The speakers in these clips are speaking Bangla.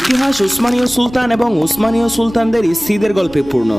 ইতিহাস উসমানীয় সুলতান এবং উসমানীয় সুলতানদের স্ত্রীদের গল্পে পূর্ণ।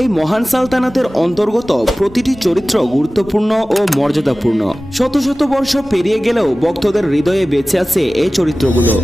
এই মহান সালতানাতের অন্তর্গত প্রতিটি চরিত্র গুরুত্বপূর্ণ ও মর্যাদাপূর্ণ। শত শত বর্ষ পেরিয়ে গেলেও ভক্তদের হৃদয়ে বেঁচে আছে এই চরিত্রগুলো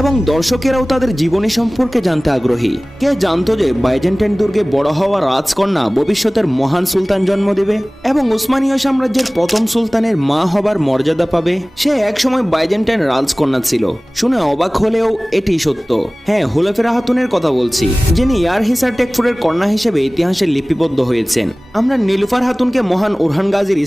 এবং দর্শকেরাও তাদের জীবনী সম্পর্কে জানতে আগ্রহী। কে জানতো যে বাইজেন্টাইন দুর্গে বড় হওয়া রাজকন্যা ভবিষ্যতের মহান সুলতান জন্ম দেবে এবং উসমানীয় সাম্রাজ্যের প্রথম সুলতানের মা হবার মর্যাদা পাবে? সে একসময় বাইজেন্টাইন রাজকন্যা ছিল। শুনে অবাক হলেও এটি সত্য। হ্যাঁ হুলেফেরা হাতুনের কথা বলছি, যিনি ইয়ার হিসার টেকফুরের কন্যা হিসেবে ইতিহাসে লিপিবদ্ধ হয়েছেন। আমরা নীলুফার হাতুনকে মহান উরহান গাজীর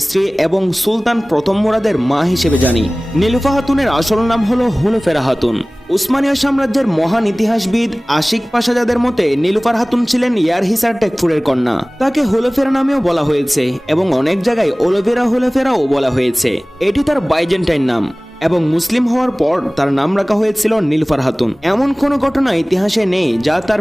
স্ত্রী এবং সুলতান প্রথম মুরাদের মা হিসেবে জানি। নীলুফা হাতুনের আসল নাম হলো হুলেফেরা হাতুন। উসমানীয় সাম্রাজ্যের মহান ইতিহাসবিদ আশিক পাশাজাদের মতে নীলুফার হাতুন ছিলেন ইয়ার হিসার টেকফুরের কন্যা। তাকে হুলেফেরা নামেও বলা হয়েছে এবং অনেক জায়গায় ওলোভেরা হুলেফেরাও বলা হয়েছে। এটি তার বাইজেন্টাইন নাম। এবং মুসলিম হওয়ার পর তার নাম রাখা হয়েছিল নীলফার হাতুন। এমন কোনো ঘটনা ইতিহাসে নেই যা তার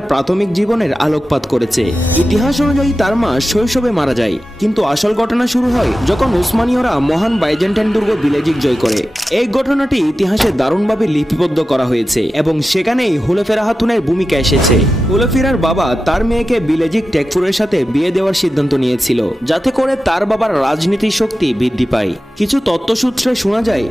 প্রাথমিক জীবনের আলোকপাত করেছে। ইতিহাস অনুযায়ী তার মা শৈশবে মারা যায়। কিন্তু আসল ঘটনা শুরু হয় যখন উসমানীয়রা মহান বাইজেন্টাইন দুর্গ বিলেজিক জয় করে। এই ঘটনাটি ইতিহাসে দারুণভাবে লিপিবদ্ধ করা হয়েছে এবং সেখানেই হুলেফেরা হাতুনের ভূমিকা এসেছে। হুলেফেরার বাবা তার মেয়েকে বিলেজিক টেকফুরের সাথে বিয়ে দেওয়ার সিদ্ধান্ত নিয়েছিল, যাতে করে তার বাবার রাজনীতির শক্তি বৃদ্ধি পায়। কিছু তত্ত্বসূত্রে শোনা যায়,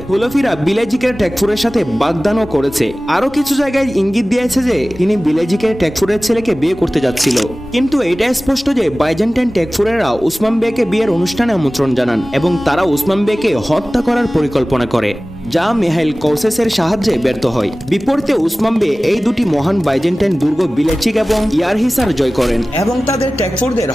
হুলফিরা বিলেজিকের টেকফুরের সাথে বাগদানও করেছে। আরও কিছু জায়গায় ইঙ্গিত দিয়েছে যে, তিনি বিলেজিকে টেকফুরের ছেলেকে বিয়ে করতে যাচ্ছিল। কিন্তু এটা স্পষ্ট যে, বাইজেন্টাইন টেকফুরেরা উসমান বেকে বিয়ের অনুষ্ঠানে আমন্ত্রণ জানান এবং তারা উসমান বেকে হত্যা করার পরিকল্পনা করে। যা মেহাইল কৌসেসের সাহায্যে ব্যর্থ হয়। বিপরীতে উসমান বে এই দুটি মহান বাইজেন্টাইন দুর্গ বিলেচিক এবং ইয়ারহিসার জয় করেন এবং তাদের ট্যাকফুরদের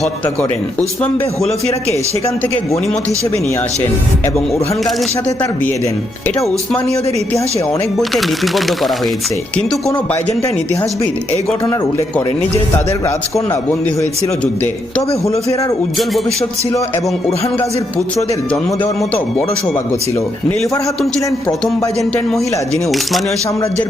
হত্যা করেন। উসমান বে হুলফিরাকে সেখান থেকে গনিমত হিসেবে নিয়ে আসেন এবং উরহান গাজের সাথে তার বিয়ে দেন। এটা উসমানীয়দের ইতিহাসে অনেক বইতে লিপিবদ্ধ করা হয়েছে। কিন্তু কোনো বাইজেন্টাইন ইতিহাসবিদ এই ঘটনার উল্লেখ করেননি যে তাদের রাজকন্যা বন্দী হয়েছিল যুদ্ধে। তবে হুলফিরার উজ্জ্বল ভবিষ্যৎ ছিল এবং উরহান গাজীর পুত্রদের জন্ম দেওয়ার মতো বড় সৌভাগ্য ছিল। নীলুফার হাতুন ছিলেন প্রথম বাইজেন্টাইন মহিলা যিনি উসমানীয় সাম্রাজ্যের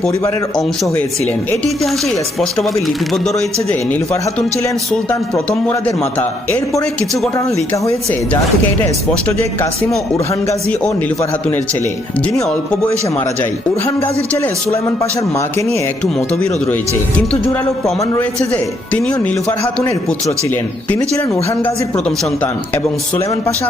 পরিবারের অংশ হয়েছিলেন। এটি ইতিহাসে স্পষ্টভাবে লিপিবদ্ধ রয়েছে যে নীলুফার হাতুন ছিলেন সুলতান প্রথম মুরাদের মাতা। এরপরে কিছু ঘটনা লেখা হয়েছে যা থেকে এটা স্পষ্ট যে কাসিম ও উরহান গাজী ও নীলুফার হাতুনের ছেলে, যিনি অল্প বয়সে মারা যায়। উরহান গাজীর ছেলে সুলাইমান পাশার মাকে নিয়ে একটু মতবিরোধ রয়েছে। কিন্তু জোরালো প্রমাণ রয়েছে যে তিনিও নীলুফার হাতুনের পুত্র ছিলেন। তিনি ছিলেন উরহান গাজীর প্রথম সন্তান এবং সুলাইমান পাশা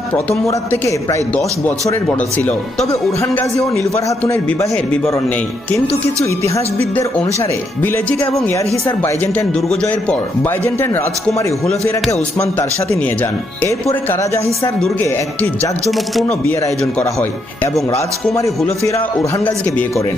প্রথম মুরাদ থেকে প্রায় দশ বছরের বড় ছিল। তবে উরহান গাজী ও নীলুফার হাতুনের বিবাহের বিবরণ নেই, কিন্তু কিছু ইতিহাসবিদদের অনুসারে বিলেজিকা এবং ইয়ারহিসার বাইজেন্টাইন দুর্গজয়ের পর বাইজেন্টাইন রাজকুমারী হুলফেরাকে উসমান তার সাথে নিয়ে যান। এরপরে কারাজাহিসার দুর্গে একটি জাঁকজমকপূর্ণ বিয়ের আয়োজন করা হয় এবং রাজকুমারী হুলফেরা উরহান গাজীকে বিয়ে করেন।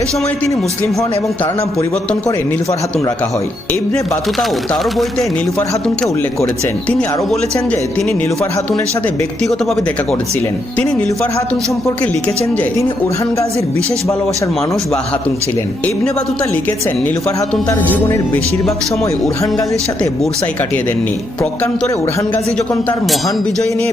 এ সময় তিনি মুসলিম হন এবং তার নাম পরিবর্তন করে নীলুফার হাতুন রাখা হয়। ইবনে বাতুতাও তারও বইতে নীলুফার হাতুনকে উল্লেখ করেছেন। তিনি আরও বলেছেন যে, তিনি নীলুফার হাতুনের সাথে ব্যক্তিগতভাবে দেখা করেছিলেন। তিনি নীলুফার হাতুন সম্পর্কে লিখেছেন যে তিনি উরহান গাজীর বিশেষ ভালোবাসার মানুষ বা হাতুন ছিলেন। ইবনে বাতুতা লিখেছেন, নীলুফার হাতুন তার জীবনের বেশিরভাগ সময় উরহান গাজীর সাথে বুরসাই কাটিয়ে দেননি। প্রকান্তরে উরহান গাজী যখন তার মহান বিজয় নিয়ে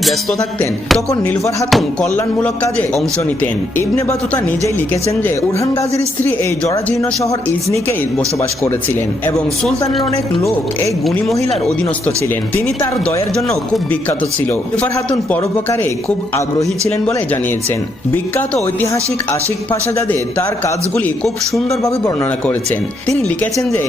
ব্যস্ত থাকতেন, তখন নীলুফার হাতুন কল্যাণমূলক কাজে অংশ নিতেন। ইবনে বাতুতা নিজেই লিখেছেন যে, উরহান গাজীর স্ত্রী এই জরাজীর্ণ শহর ইজনিকেই বসবাস করেছিলেন এবং সুলতানের অনেক লোক এই গুণী মহিলার অধীনস্থ ছিলেন। তিনি তার দয়ের জন্য খুব বিখ্যাত ছিল। নীলুফার হাতুন পরোপকারে খুব আগ্রহী ছিলেন বলে জানিয়েছেন। বিখ্যাত ঐতিহাসিক আশিক ফাসাজাদে তার কাজগুলি খুব সুন্দরভাবে বর্ণনা করেছেন। তিনি লিখেছেন যে,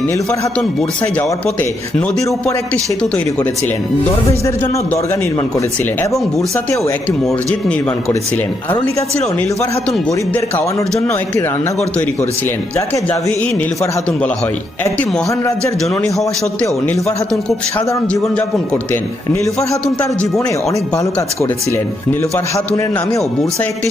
নীলুফার হাতুন বুরসায় যাওয়ার পথে নদীর উপর একটি সেতু তৈরি করেছিলেন। দরবেশদের জন্য দরগা নির্মাণ করেছিলেন এবং বুরসাতেও একটি মসজিদ নির্মাণ করেছিলেন। আরও লেখা ছিল, নীলুফার হাতুন গরিবদের খাওয়ানোর জন্য একটি রান্নাঘর তৈরি করেছিলেন, যাকে জাভি ই নীলুফার হাতুন বলা হয়। একটি মহান রাজ্যের জননী হওয়া সত্ত্বেও নীলফার হাতুন খুব সাধারণ জীবনযাপন করতেন। নীলফার হাতুন তার জীবনে অনেক ভালো কাজ করেছিলেন। নীলফার হাতুনের নামেও বুরসায় একটি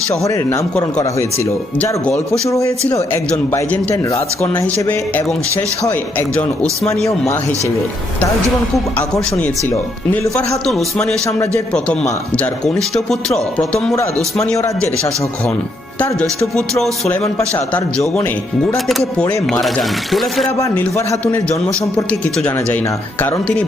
শহরের নামকরণ করা হয়েছিল, যার গল্প শুরু হয়েছিল একজন বাইজেন্টাইন রাজকন্যা হিসেবে এবং শেষ হয় একজন উসমানীয় মা হিসেবে। তার জীবন খুব আকর্ষণীয় ছিল। নীলুফার হাতুন উসমানীয় সাম্রাজ্যের প্রথম মা, যার কনিষ্ঠ পুত্র প্রথম মুরাদ উসমানীয় রাজ্যের শাসক হন। তার জ্যৈষ্ঠ পুত্র সুলাইমান পাশা তার যৌবনে গুড়া থেকে পড়ে মারা যান। ফুলেফেরা বা নীলফার হাতুনের জন্ম সম্পর্কে কিছু জানা যায় না, কারণ তিনি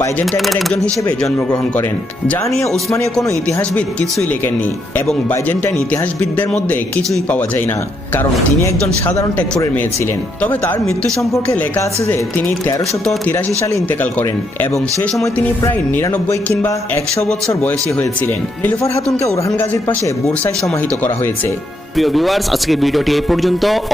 বাইজেন্টাইনের একজন হিসেবে জন্মগ্রহণ করেন। যা নিয়ে উসমানীয় কোনো ইতিহাসবিদ কিছুই লেখেননি, এবং বাইজেন্টাইন ইতিহাসবিদদের মধ্যে কিছুই পাওয়া যায় না, কারণ তিনি একজন সাধারণ টেকফুরের মেয়ে ছিলেন। তবে তার মৃত্যু সম্পর্কে লেখা আছে যে, তিনি তেরোশত তিরাশি সালে ইন্তেকাল করেন, এবং সে সময় তিনি প্রায় নিরানব্বই কিংবা একশো বছর বয়সী হয়েছিলেন। নীলুফার হাতুনকে উরহান গাজীর পাশে বুরসায় সমাহিত করা হয়েছে। প্রিয় ভিউয়ার্স আজকের ভিডিওটি এই পর্যন্ত।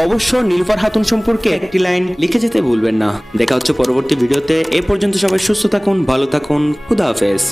অবশ্য নীলফার হাতুন সম্পর্কে একটি লাইন লিখে যেতে ভুলবেন না। দেখা হচ্ছে পরবর্তী ভিডিওতে। এ পর্যন্ত সবাই সুস্থ থাকুন, ভালো থাকুন, খুদা হাফেজ।